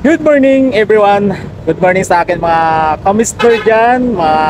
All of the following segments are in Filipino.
Good morning everyone! Good morning sa akin mga kamister dyan, mga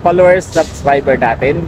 followers, subscriber natin.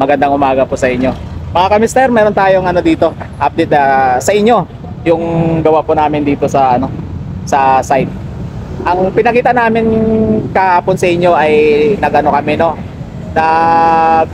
Magandang umaga po sa inyo. Mga kamister, meron tayong ano dito, update ah, sa inyo yung gawa po namin dito sa ano sa site. Ang pinakita namin kahapon sa inyo ay nagano kami no, nag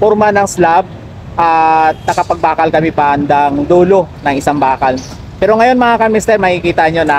forma ng slab at nakapagbakal kami pa handang dulo ng isang bakal. Pero ngayon mga kamister, makikita nyo na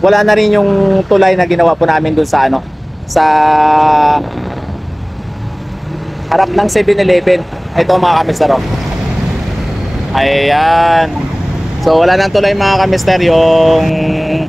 wala na rin yung tulay na ginawa po namin dun sa ano, sa harap ng 7-Eleven. Ito mga kamister oh. Ayan. So wala nang tulay mga kamister yung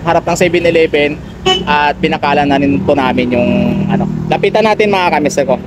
harap ng 7-Eleven at pinakalan na rin po namin yung ano. Lapitan natin mga kamister ko.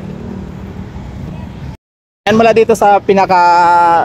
Yan mula dito sa pinaka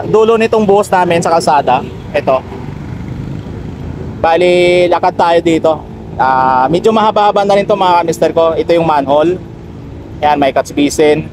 dulo nitong buhos namin sa kalsada. Ito. Bali, lakad tayo dito. Ah, medyo mahaba-haba na rin to mga kamister ko. Ito yung manhole. Yan, may catch basin.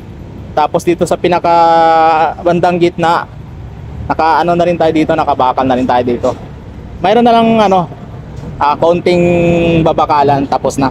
Tapos dito sa pinaka bandang gitna, naka ano na rin tayo dito, nakabakal na rin tayo dito. Mayroon na lang ano, ah, konting babakalan tapos na.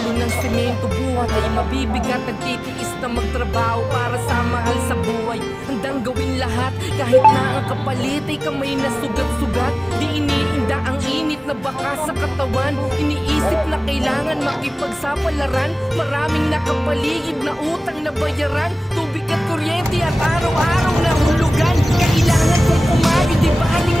Semento buhat Ay mabibigat Nagtitiis na magtrabaho Para sa mahal sa buhay. Handang gawin lahat Kahit na ang kapalit Ay kamay na sugat-sugat. Di iniinda ang init na baka sa katawan. Iniisip na kailangan makipagsapalaran. Maraming nakapaligid na utang na bayaran. Tubig at kuryente at araw-araw na hulugan. Kailangan kong kumain Di ba aling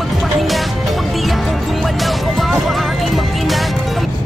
magpahinga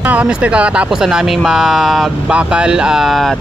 Mga kamister, kakatapos na namin magbakal at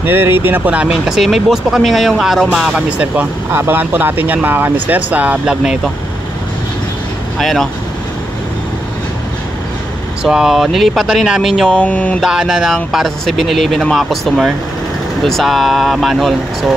nire-ready na po namin. Kasi may boss po kami ngayong araw mga kamister ko. Abangan po natin yan mga kamister sa vlog na ito. Ayan o. So, nilipat na rin namin yung daanan ng para sa 7-Eleven ng mga customer dun sa manhole. So,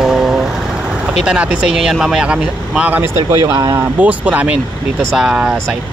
pakita natin sa inyo yan mamaya kami, mga kamister ko yung uh, boost po namin dito sa site.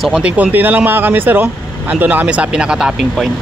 So, konting-konti na lang mga kamister oh. Ando na kami sa pinaka-tapping point.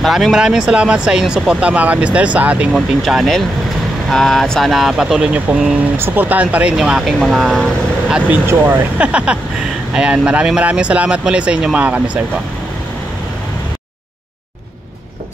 Maraming maraming salamat sa inyong suporta mga kamister sa ating munting channel. At sana patuloy nyo pong suportahan pa rin yung aking mga adventure. Ayan, maraming maraming salamat muli sa inyong mga kamister ko.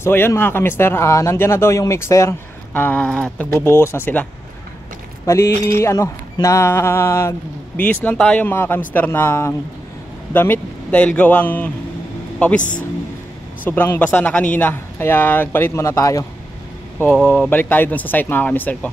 So ayun mga kamister, uh, nandyan na daw yung mixer at nagbubuhos na sila. Bali ano, nagbihis lang tayo mga kamister ng damit dahil gawang pawis. Sobrang basa na kanina kaya palit muna tayo. O balik tayo dun sa site mga kamister ko.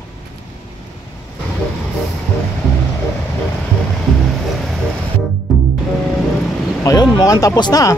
Ayun, mukhang tapos na.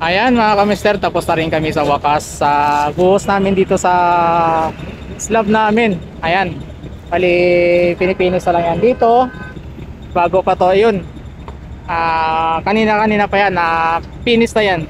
Ayan mga kamister, tapos na rin kami sa wakas sa buhos namin dito sa slab namin. Ayan. Bali, pinipinis na lang yan dito. Bago pa to, yun. Ah, kanina-kanina pa yan, na finish na yan.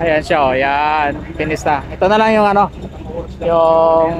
Ayan siya, oh, yan. Finish na. Ito na lang yung ano, yung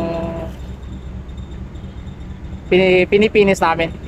pini, pinipinis namin.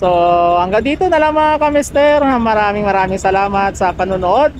So, hanggang dito na lang mga kamister. Maraming maraming salamat sa panonood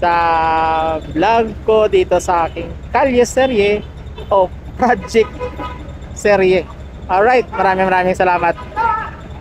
sa vlog ko dito sa aking Kalye Serye o Project Serye. Alright, maraming maraming salamat.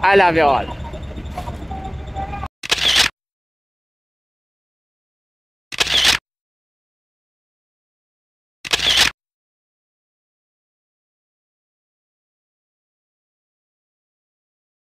I love you all.